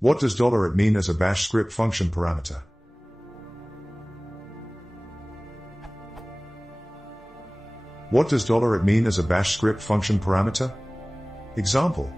What does $at mean as a bash script function parameter? What does $at mean as a bash script function parameter? Example.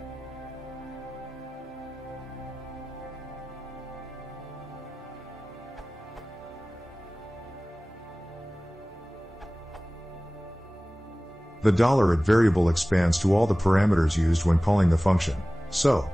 The $at variable expands to all the parameters used when calling the function. So,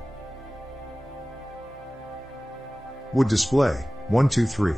would display 1, 2, 3.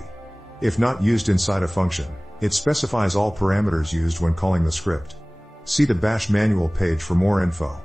If not used inside a function, it specifies all parameters used when calling the script. See the bash manual page for more info.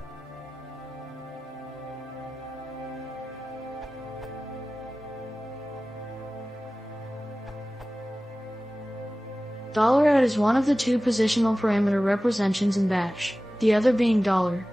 $at is one of the two positional parameter representations in bash, the other being dollar.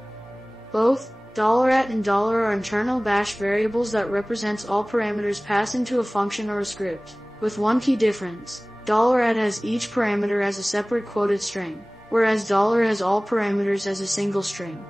Both $at and are internal bash variables that represents all parameters passed into a function or a script, with one key difference. $at has each parameter as a separate quoted string, whereas has all parameters as a single string.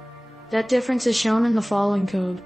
That difference is shown in the following code.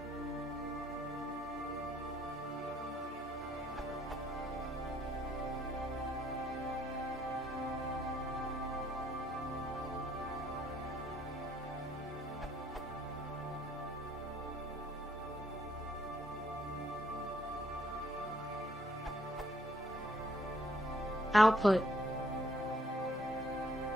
Output.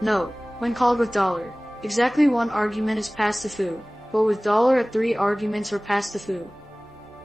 Note, when called with dollar, exactly one argument is passed to foo, but with dollar at three arguments are passed to foo.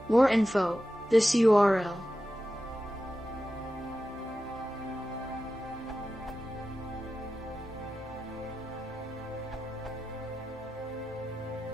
More info, this URL.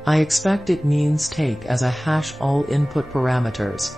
I expect it means take as a hash all input parameters.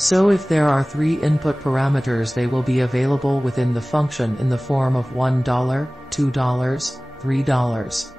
So if there are three input parameters they will be available within the function in the form of $1, $2, $3.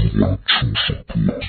If you want to support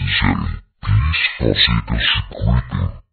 please consider.